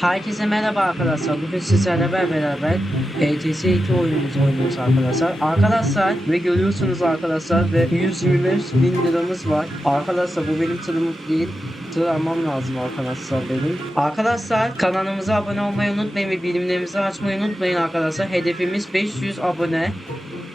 Herkese merhaba arkadaşlar. Bugün sizlerle beraber ETS 2 oyunumuzu oynuyoruz arkadaşlar. Arkadaşlar ve görüyorsunuz arkadaşlar ve 125 bin liramız var. Arkadaşlar bu benim tırım değil. Tır almam lazım arkadaşlar benim. Arkadaşlar kanalımıza abone olmayı unutmayın ve bilimlerimizi açmayı unutmayın arkadaşlar. Hedefimiz 500 abone.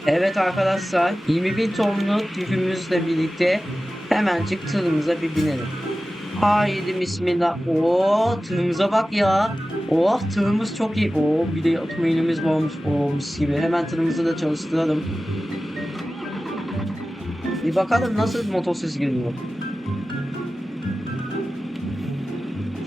Evet arkadaşlar 21 tonluk yükümüzle birlikte hemencik tırımıza bir binelim. Haydi bismillah. Oo tığımıza bak ya. Oh tığımız çok iyi. Oo bir de atma iğnemiz varmış. Oo mis gibi. Hemen tığımızı da çalıştıralım. Bir bakalım nasıl motor sesi geliyor.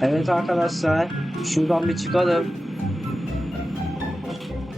Evet arkadaşlar. Şuradan bir çıkalım.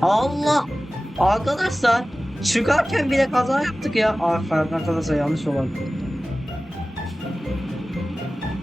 Allah! Arkadaşlar çıkarken bile kaza yaptık ya. Aferin arkadaşlar yanlış olan.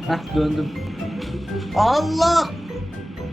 Heh döndüm. Allah!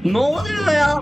Ne oluyor ya?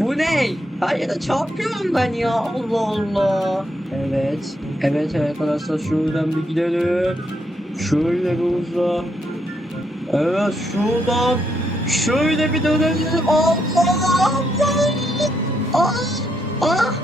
Bu ne? Her yere çarpıyorum ben ya. Allah Allah. Evet. Evet arkadaşlar şuradan bir gidelim. Şöyle bir uza. Evet şuradan. Şöyle bir dönelim. Allah Allah. Ah. Ah.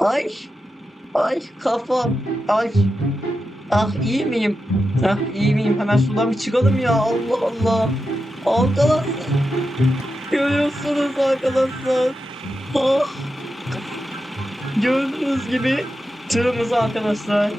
Ay. Ay kafam. Ay. Ah iyi miyim? Ah iyi miyim? Hemen şuradan bir çıkalım ya. Allah Allah. Arkadaşlar. Görüyorsunuz arkadaşlar. Ah. Gördüğünüz gibi tırımız arkadaşlar.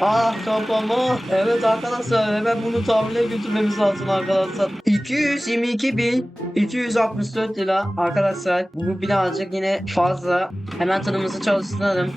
Ah kafam ah. Evet arkadaşlar hemen bunu tamire götürmemiz lazım arkadaşlar. 222 bin 264 lira arkadaşlar. Bu birazcık yine fazla. Hemen tırımızı çalıştıralım.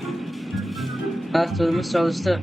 Evet tırımız çalıştı.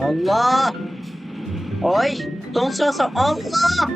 Allah! Ay! Don şansam Allah!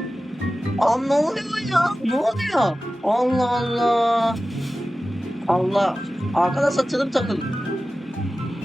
Aa, ne oluyor ya? Ne oluyor? Allah Allah! Allah! Arkadaşlar tırım takıldı.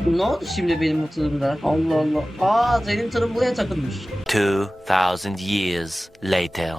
Ne oldu şimdi benim tırımda? Allah Allah. Aa senin tırım buraya takılmış. 2,000 years later.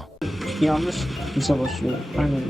Yanlış tuşa basıyor. Aynen.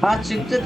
Ha çıktık.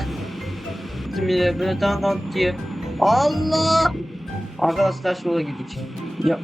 Şimdi böyle dan dan diye. Allah! Arkadaşlar şuraya gidik. Ya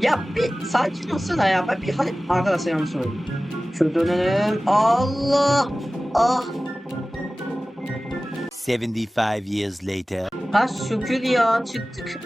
ya bir sakin olsana ya. Ben bir hani arkadaşlar yanlış söyledim. Şu dönelim. Allah! Ah! 75 years later. Ha şükür ya çıktık.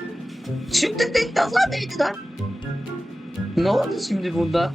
Çıktık tek kaza değdi lan. Ne oldu şimdi burada?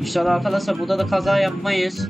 İnşallah arkadaşlar burada da kaza yapmayız.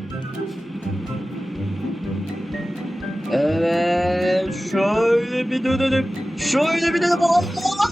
Evet şöyle bir dönelim. Şöyle bir dönelim. Allah!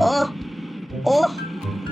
Ah! Oh!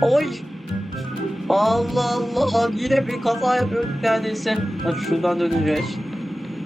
Oy! Allah Allah! Yine bir kaza yapıyoruz neredeyse. Ha, şuradan döneceğiz.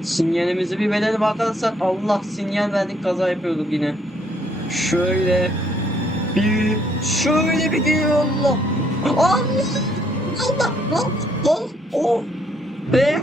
Sinyalimizi bir verelim arkadaşlar. Allah sinyal verdik kaza yapıyorduk yine. Şöyle bir şöyle bir geliyor Allah. Allah Allah Allah Allah oh be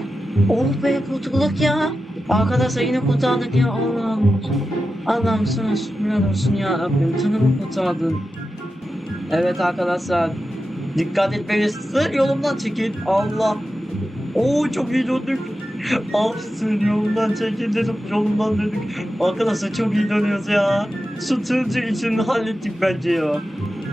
oh be kurtulduk ya. Arkadaşlar yine kurtardık ya Allah'ım. Allah'ım sana şükürler olsun ya Rabbim. Tanımı kurtardın. Evet arkadaşlar. Dikkat etmeliyiz. Sır yolumdan çekin. Allah. Oo çok iyi döndük. Aferin yolundan çekil dedim yolundan dedik. Arkadaşlar çok iyi dönüyoruz ya. Şu tırcı için hallettik bence ya.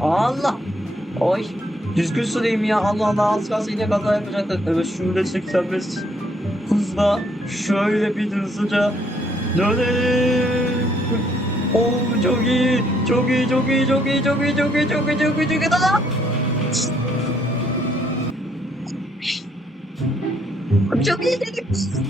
Allah. Oy. Düzgün süreyim ya. Allah Allah az kalsın yine kaza yapacaklar. Evet şöyle 85 hızla şöyle bir hızlıca. Oo çok iyi. Çok iyi çok iyi çok iyi çok iyi çok iyi çok iyi çok iyi çok iyi. Aa! Çok iyi dedik.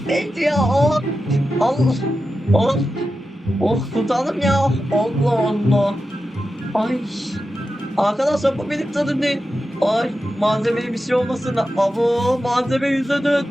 Neydi ya? Oh, Allah. Oh. Oh kurtardım ya. Allah Allah. Ay. Arkadaşlar bu benim tadım değil. Ay malzemeli bir şey olmasın da. Abo malzeme yüzde dört.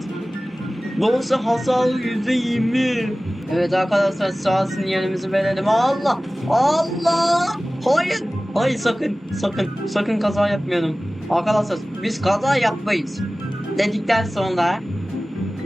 Doğrusu hasarı yüzde yirmi. Evet arkadaşlar sağ sinyalimizi verelim. Allah. Allah. Hayır. Hayır sakın. Sakın. Sakın kaza yapmayalım. Arkadaşlar biz kaza yapmayız. Dedikten sonra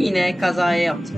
Yine kazaya yaptık.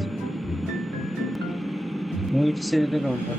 Bu ikisi de orada.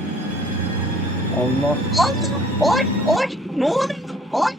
Allah. Allah! Ay! Ay! Ne oluyor? Ay!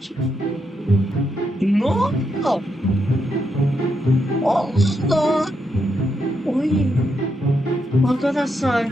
Ne oluyor? Allah! Oy! Arkadaşlar.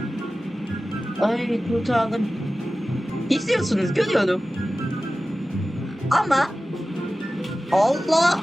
Ay kurtardım. İzliyorsunuz görüyorum. Ama Allah!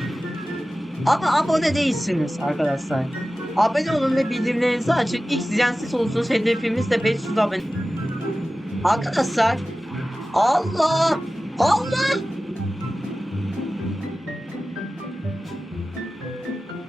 Ama abone değilsiniz arkadaşlar. Abone olun ve bildirimlerinizi açın. İlk izleyen siz olsunuz. Hedefimiz de 500 abone. Arkadaşlar. Allah! Allah!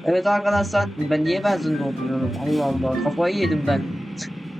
Evet arkadaşlar ben niye benzin dolduruyorum? Allah Allah kafayı yedim ben.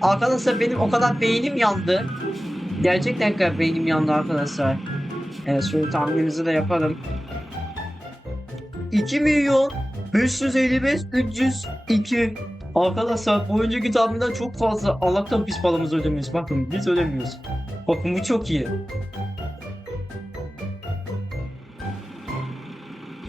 Arkadaşlar benim o kadar beynim yandı. Gerçekten kadar beynim yandı arkadaşlar. Evet şöyle tahminimizi de yapalım. 2 milyon 555 302 Arkadaşlar bu önceki tahminden çok fazla Allah'tan biz paramızı ödemiyoruz. Bakın biz ödemiyoruz. Bakın bu çok iyi.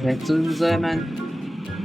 Evet turumuza hemen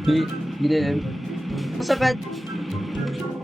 bir gidelim. Bu sefer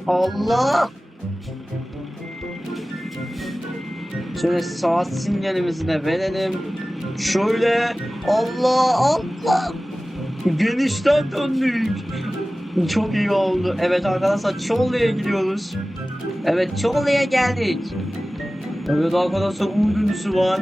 Allah Şöyle saat sinyalimizi de verelim. Şöyle Allah Allah Genişten döndük. Çok iyi oldu. Evet arkadaşlar Çollu'ya gidiyoruz. Evet Çollu'ya geldik. Evet arkadaşlar U dönüşü var.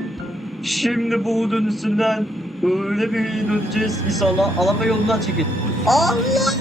Şimdi bu U dönüşünden öyle bir döneceğiz inşallah. Araba yolundan çekin. Allah!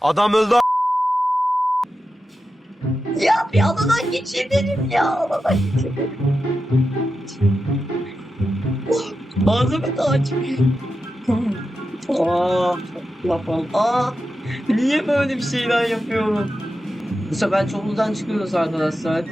Adam öldü Ya bir adadan geçelim ya. Adadan geçelim. Ağzımı da aç. Aa, lafım. Aa, niye böyle bir şeyler yapıyorum? Bu sefer çoluktan çıkıyoruz arkadaşlar.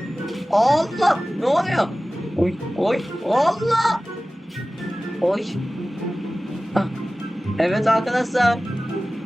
Allah! Ne oluyor? Oy, oy, Allah! Oy. Ah. Evet arkadaşlar.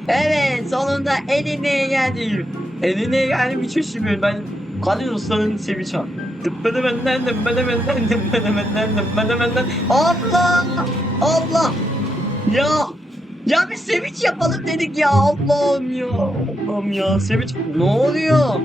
Evet, sonunda Edirne'ye geldim. Edirne'ye geldim hiç üşümüyorum. Ben Kadir Usta'nın sevinçam. Dıbbede benden dıbbede benden dıbbede benden dıbbede benden. Allah! Allah! Ya! Ya bir sevinç yapalım dedik ya Allah'ım ya Allah'ım ya sevinç ne oluyor?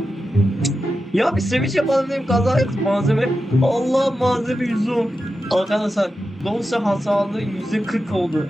Ya bir sevinç yapalım dedim kaza yaptım malzeme Allah malzeme yüzü on. Arkadaşlar Donsa hasarlı yüzde 40 oldu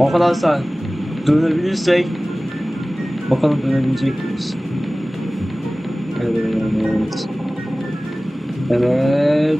Arkadaşlar dönebilirsek Bakalım dönebilecek miyiz? Evet Evet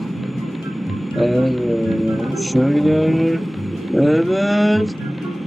Evet Şöyle Evet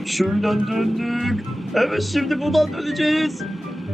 Şuradan döndük. Evet şimdi buradan döneceğiz.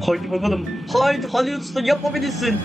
Haydi bakalım. Haydi Halil yapabilirsin.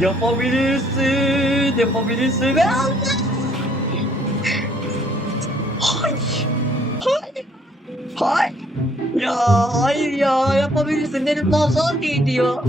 Yapabilirsin. Yapabilirsin. Ve. Hayır. Ya hayır ya yapabilirsin. Benim nazar değdi ya.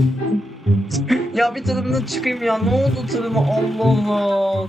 ya bir tırımdan çıkayım ya. Ne oldu tırıma? Allah Allah.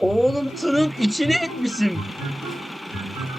Oğlum tırın içine etmişim.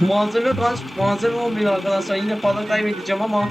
Malzeme kaç? Malzeme 11 arkadaşlar. Yine para kaybedeceğim ama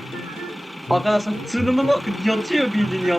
Arkadaşlar tırnımı yatıyor bildiğin ya.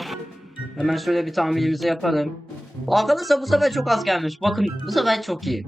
Hemen şöyle bir tahminimizi yapalım. Arkadaşlar bu sefer çok az gelmiş. Bakın bu sefer çok iyi.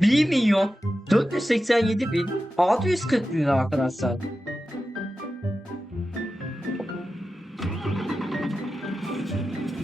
1 milyon 487 bin 640 lira arkadaşlar.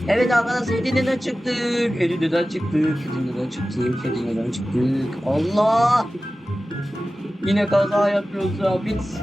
Evet arkadaşlar Edirne'den çıktık. Edirne'den çıktık. Edirne'den çıktık. Edirne'den çıktık. Allah! Yine kaza yapıyoruz ya. Biz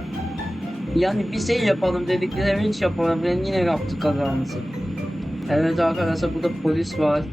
yani bir şey yapalım dediklerimi hiç yapalım. Ben yine yaptık kazamızı. Evet arkadaşlar burada polis var.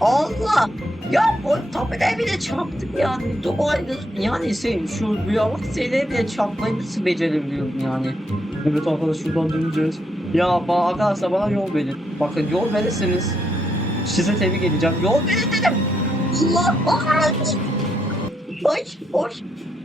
Allah! Ya o tabelaya bile çarptık yani. Dubai'de yani şey şu yavaş şeyleri bile çarpmayı nasıl becerebiliyorum yani. Evet arkadaşlar şuradan döneceğiz. Ya ba arkadaşlar bana yol verin. Bakın yol verirseniz size tebrik edeceğim. Yol verin dedim. Allah! Ay! Ay!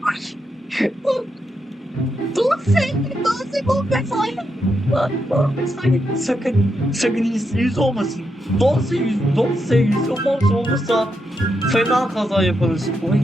Ay! Say bu mesai. Mesai sakın, sakın yüz, yüz olmasın. Say yüz, say yüz olmazsa olursa fena kaza yaparız. Oy.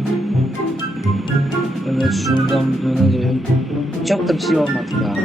Evet şuradan bir dönelim. Çok da bir şey olmadı ya.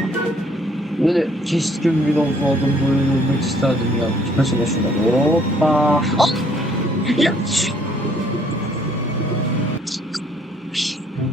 Böyle keskin bir olsa oldum böyle ölmek isterdim ya. Mesela şurada. Hoppa. Ah! Ya şu-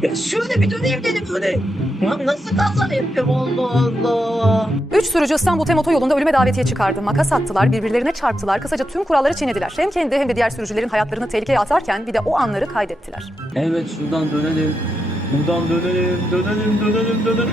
Ya şöyle bir döneyim dedim böyle. Lan nasıl kaza yapıyorum Allah Allah. Üç sürücü İstanbul Tem Otoyolu'nda ölüme davetiye çıkardı. Makas attılar, birbirlerine çarptılar. Kısaca tüm kuralları çiğnediler. Hem kendi hem de diğer sürücülerin hayatlarını tehlikeye atarken bir de o anları kaydettiler. Evet şuradan dönelim. Buradan dönelim, dönelim, dönelim, dönelim.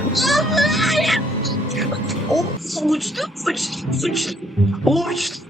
Oh, uçtum, uçtum, uçtum. Uçtum.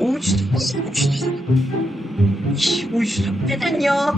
Uçtum, uçtum. Uçtum. Neden ya?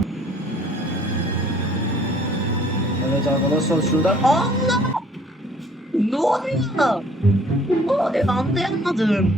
Evet arkadaşlar şuradan. Allah! Ne oluyor? Oluyor? Anlayamadım.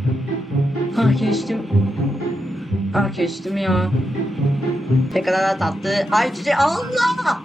Ha geçtim. Ha geçtim ya. Ne kadar da tatlı. Ay çiçeği Allah!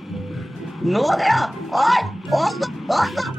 Ne oluyor? Ay! Allah! Allah!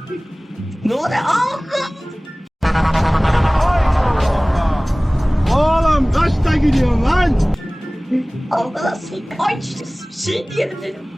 Ne oluyor? Allah! Oğlum kaçta gidiyorsun lan? Allah nasıl? Ay çiçeği şey diyelim dedim.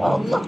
Allah.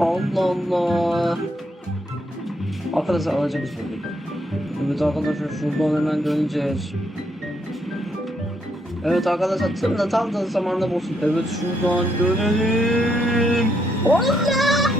Allah Allah. Arkadaşlar alacağız bunu. Evet arkadaşlar şuradan hemen döneceğiz. Evet arkadaşlar tım da tam da zamanda bulsun. Evet şuradan dönelim. Allah!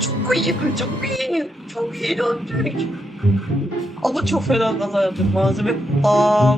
Çok iyi, çok iyi, çok iyi döndük. Ama çok fena kaza yaptık malzeme. Aa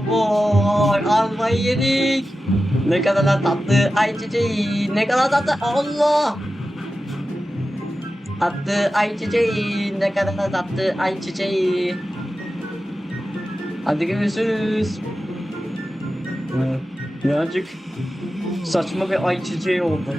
almayı yedik. Ne kadar da tatlı ay çiçeği, ne kadar tatlı Allah. Tatlı ay çiçeği, ne kadar da tatlı ay çiçeği. Hadi görüşürüz. Birazcık saçma bir ay çiçeği oldu.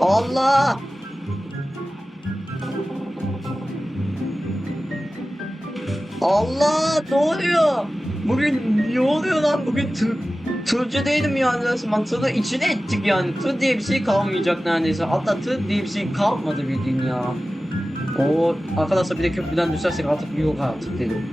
Allah! Allah ne oluyor? Bugün ne oluyor lan? Bugün tır, tırcı değilim yani resmen. Tırı içine ettik yani. Tır diye bir şey kalmayacak neredeyse. Hatta tır diye bir şey kalmadı bildiğin ya. O arkadaşlar bir de köprüden düşersek artık yok artık dedim.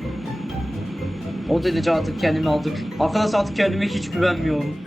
O derece artık kendimi aldık. Arkadaşlar artık kendime hiç güvenmiyorum.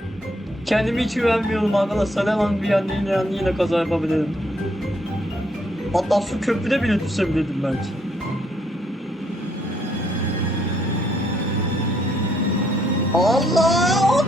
Kendime hiç güvenmiyorum arkadaşlar. Hemen bir an yine, yine, yine kaza yapabilirim. Hatta şu köprüde bile düşebilirdim belki. Allah!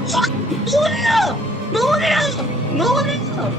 Ne oluyor? Ne oluyor? Ne oluyor?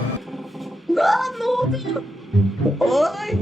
Lan ne oluyor? Ay!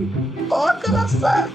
Arkadaşlar!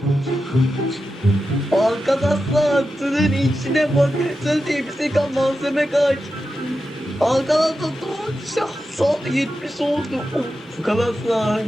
Arkadaşlar tırın içine şey kal malzeme kaç. Arkadaşlar doğru saat 70 oldu. Of, Arkadaşlar.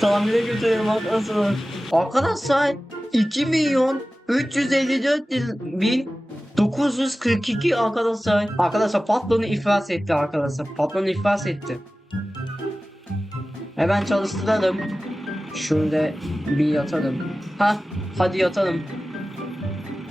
Tamire götürelim arkadaşlar. Arkadaşlar 2 milyon 354 bin 942 arkadaşlar. Arkadaşlar patronu iflas etti arkadaşlar. Patron iflas etti. Hemen çalıştıralım. Şöyle bir yatalım. Ha, hadi yatalım.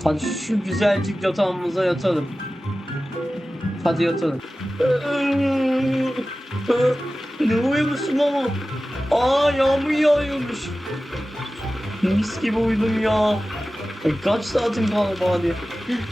Hadi şu güzelcik yatağımıza yatalım. Hadi yatalım. ne uyumuşum ama. Aa yağmur yağıyormuş. Mis gibi uyudum ya. Kaç saatim kaldı bari?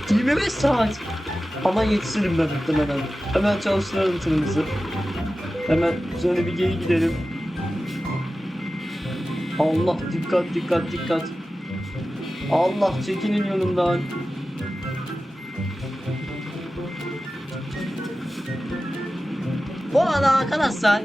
25 saat. Ama yetişirim ben muhtemelen. Hemen çalıştıralım tırımızı. Hemen şöyle bir geri gidelim. Allah dikkat dikkat dikkat. Allah çekinin yolumdan. Bu arada arkadaşlar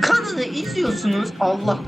kanalı izliyorsunuz Allah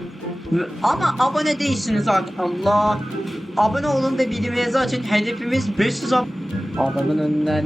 ama abone değilsiniz artık Allah abone olun ve bildirimlerinizi açın hedefimiz 500 ab adamın önünden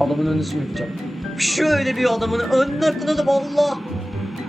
adamın önünü sürteceğim şöyle bir adamın önüne kınadım Allah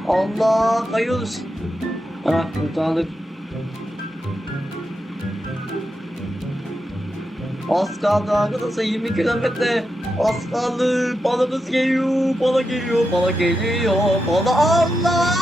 Allah kayıyoruz ah kurtardık Az kaldı arkadaşlar 20 kilometre. Az kaldı. Balımız geliyor. Bala geliyor. Bala geliyor. Bala Allah.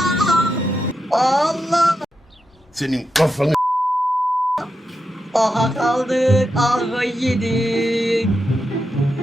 Allah. Senin kafanı Aha kaldık. Aha yedik.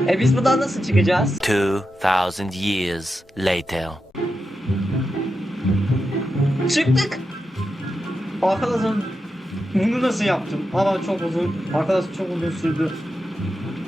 E biz buradan nasıl çıkacağız? 2,000 years later. Çıktık. Arkadaşlar bunu nasıl yaptım? Ama çok uzun. Arkadaşlar çok uzun sürdü.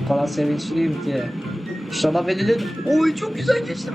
O kadar sevinçliyim ki. İnşallah belirledim. Oy çok güzel geçtim.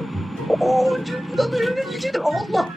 Oo çok buradan da öyle geçtim. Allah.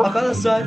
Arkadaşlar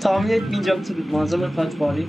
tahmin etmeyeceğim tabii. Malzeme kaç bari.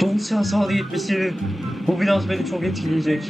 Donsya hasarı 77. Bu biraz beni çok etkileyecek.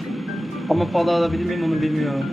Ama para alabilir miyim onu bilmiyorum.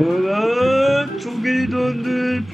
Evet, çok iyi döndük.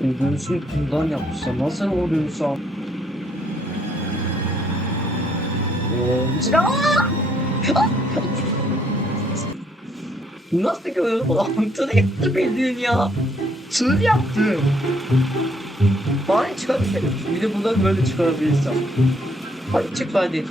E, dönüşü bundan yapmışlar. Nasıl o dönüşü al? Nasıl görüyorsun? Tır yaptı bildiğin ya. Tır yaptı. Bari çıkabilirim. Bir de buradan böyle çıkarabilirsem. Hadi çık hadi.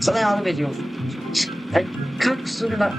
Sana yardım ediyorum. Ay, kalk şuradan.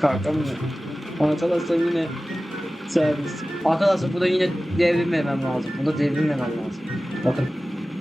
Kalkamıyorum. Arkadaşlar yine servis. Arkadaşlar burada yine devrilmemem lazım. Burada devrilmemem lazım. Bakın.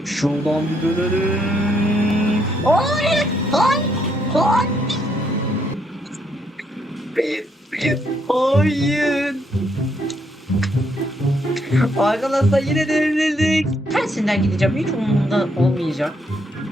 Şuradan bir dönelim. Hayır! Hayır! Hayır! Bir, hayır! Arkadaşlar yine devrildik. Tersinden gideceğim. Hiç umurumda olmayacak.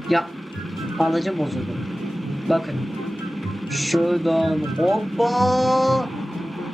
Ya aracım bozuldu. Bakın. Şuradan hoppa.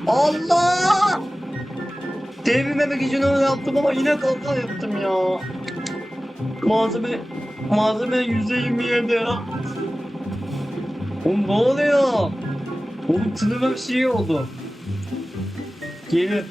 Allah! İçin öyle yaptım ama yine kaza yaptım ya. Malzeme malzeme %27 ya. Oğlum ne oluyor? Oğlum tınıma bir şey oldu. Gelin.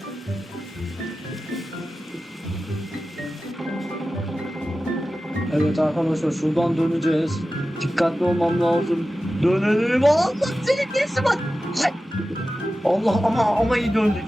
Evet arkadaşlar şuradan döneceğiz. Dikkatli olmam lazım. Dönelim. Allah nesi var? Hay- Allah ama ama iyi döndük.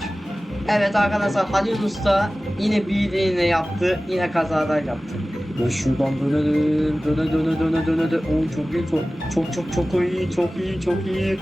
Evet arkadaşlar Halil Usta yine bildiğini yaptı. Yine kazadan yaptı. Ve şuradan dönelim. Döne döne döne döne de. Oo çok iyi çok çok çok çok iyi çok iyi çok iyi.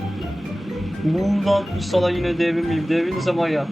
Buradan inşallah yine devrilmeyeyim. Devrilirsem var ya.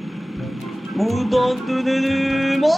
Buradan dönelim. Ay,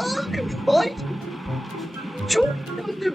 ay. Çok döndüm.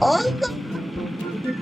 Allah.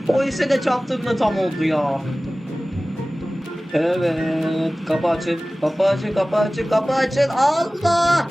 O ise de çarptığımda tam oldu ya. Evet. Kapı açın. Kapı açın. Kapı açın. Kapı açın. Allah.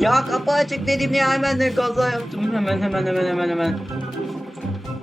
Ya kapı açık dedim ya hemen de kaza yaptım. Hemen hemen hemen hemen hemen.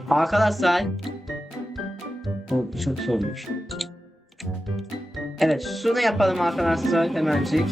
Arkadaşlar. Bu çok zormuş. Evet şunu yapalım arkadaşlar hemencik.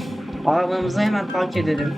Arabamızı hemen park edelim.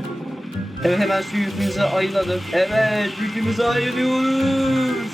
Evet hemen şu yükümüzü ayıralım. Evet yükümüzü ayırıyoruz.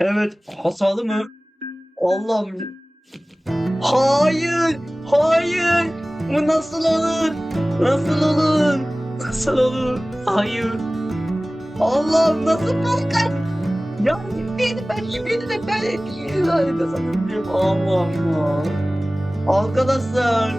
Evet hasarlı mı? Allah'ım. Hayır. Hayır. Bu nasıl olur? Nasıl olur? Nasıl olur? Hayır. Allah'ım nasıl kalkar? Ya beni ben beni de ben etkiyi kazanıyorum. Allah'ım ya. Arkadaşlar.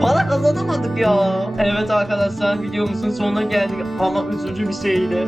Para kazanamadık ya. Evet arkadaşlar videomuzun sonuna geldik ama üzücü bir şeyle.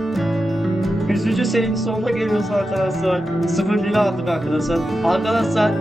Üzücü şeyin sonuna geliyoruz arkadaşlar. Sıfır lira aldık arkadaşlar. Arkadaşlar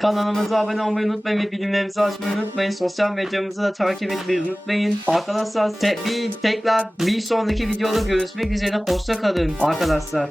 kanalımıza abone olmayı unutmayın ve bilimlerimizi açmayı unutmayın. Sosyal medyamızı da takip etmeyi unutmayın. Arkadaşlar te- bir tekrar bir sonraki videoda görüşmek üzere. Hoşça kalın arkadaşlar.